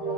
Hey,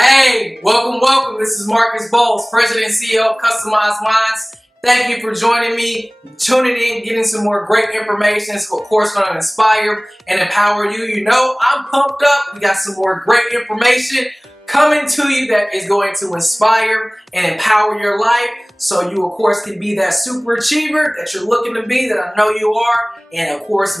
welcome, welcome. This is Marcus Boles, President and CEO of Customized Minds. Thank you for joining me, tuning in, getting some more great information. It's of course going to inspire and empower you. You know, I'm pumped up. We got some more great information coming to you that is going to inspire and empower your life. So you, of course, can be that super achiever that you're looking to be, that I know you are, and of course,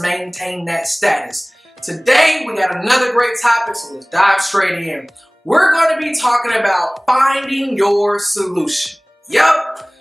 maintain that status. Today, we got another great topic, so let's dive straight in. We're going to be talking about finding your solution. Yep.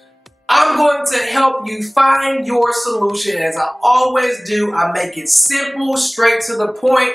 I'm going to help you find your solution as I always do. I make it simple, straight to the point,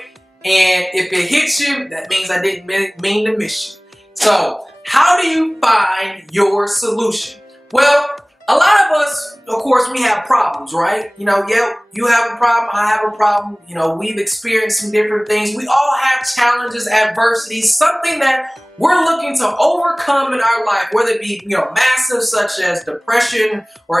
and if it hits you, that means I didn't mean to miss you. So, how do you find your solution? Well, a lot of us, of course, we have problems, right? You know, yeah, you have a problem, I have a problem. You know, we've experienced some different things. We all have challenges, adversities, something that we're looking to overcome in our life, whether it be, you know, massive such as depression or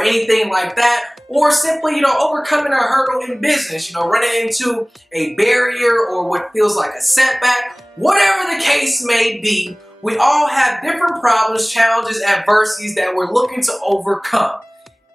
anything like that, or simply, you know, overcoming a hurdle in business, you know, running into a barrier or what feels like a setback, whatever the case may be, we all have different problems, challenges, adversities that we're looking to overcome.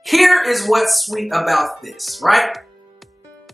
Here is what's sweet about this, right?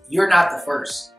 You're not the first.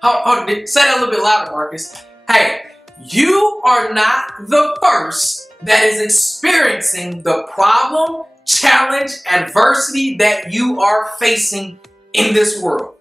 Hold, hold, say that a little bit louder, Marcus. Hey, you are not the first that is experiencing the problem, challenge, adversity that you are facing in this world.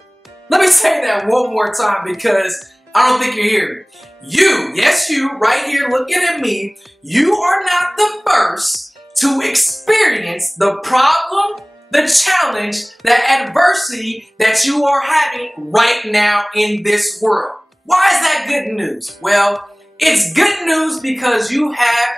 Let me say that one more time because I don't think you're here. You, yes you, right here looking at me, you are not the first to experience the problem, the challenge, the adversity that you are having right now in this world. Why is that good news? Well, it's good news because you have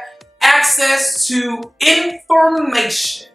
access to information.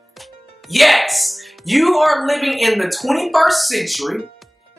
Yes, you are living in the 21st century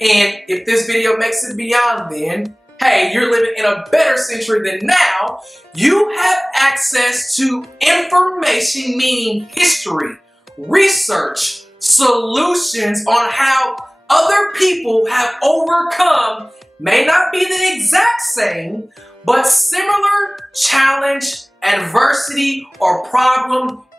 and if this video makes it beyond then, hey, you're living in a better century than now. You have access to information, meaning history, research, solutions on how other people have overcome, may not be the exact same, but similar challenge, adversity, or problem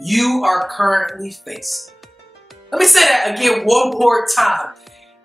you are currently facing. Let me say that again one more time.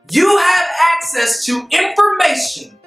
You have access to information,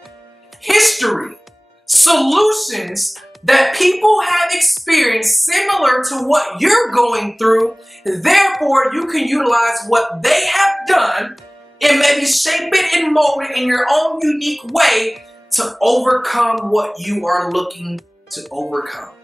history, solutions that people have experienced similar to what you're going through. Therefore, you can utilize what they have done and maybe shape it and mold it in your own unique way to overcome what you are looking to overcome.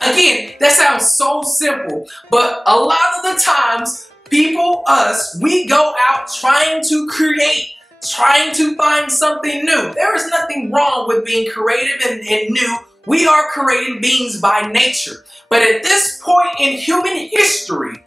Again, that sounds so simple, but a lot of the times people, us, we go out trying to create, trying to find something new. There is nothing wrong with being creative and, and new. We are creative beings by nature. But at this point in human history,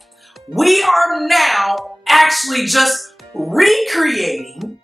we are now actually just recreating,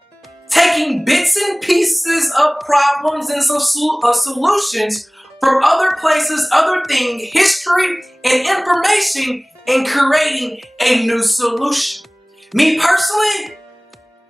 taking bits and pieces of problems and so, uh, solutions from other places, other things, history, and information, and creating a new solution. Me personally,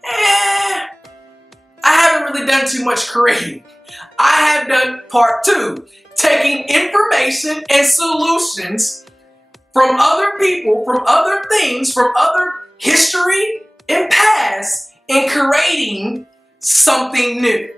eh, haven't really done too much creating. I have done part two, taking information and solutions from other people, from other things, from other history and past, and creating something new.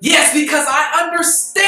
Yes, because I understand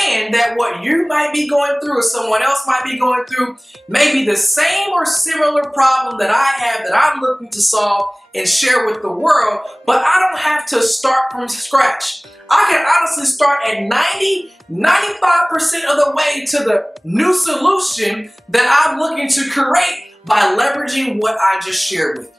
what you might be going through or someone else might be going through may be the same or similar problem that I have that I'm looking to solve and share with the world, but I don't have to start from scratch. I can honestly start at 90, 95% of the way to the new solution that I'm looking to create by leveraging what I just shared with you.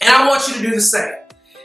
And I want you to do the same.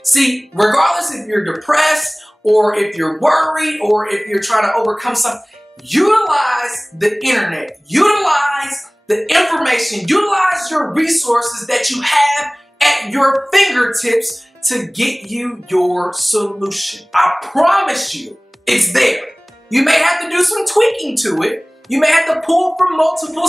See, regardless if you're depressed or if you're worried or if you're trying to overcome something, utilize the internet, utilize the information, utilize your resources that you have at your fingertips to get you your solution. I promise you, it's there. You may have to do some tweaking to it, You may have to pull from multiple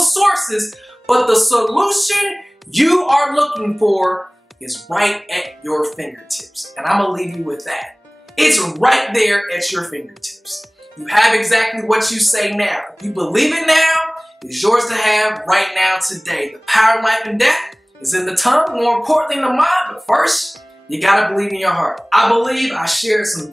sources, but the solution you are looking for is right at your fingertips. And I'm gonna leave you with that. It's right there at your fingertips. You have exactly what you say now. If you believe it now, it's yours to have right now today. The power of life and death is in the tongue, more importantly in the mind, but first, you gotta believe in your heart. I believe I shared some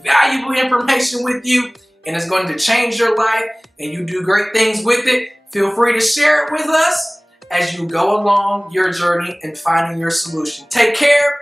valuable information with you and it's going to change your life and you do great things with it. Feel free to share it with us as you go along your journey and finding your solution. Take care,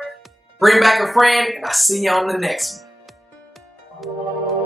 bring back a friend, and I'll see you on the next one.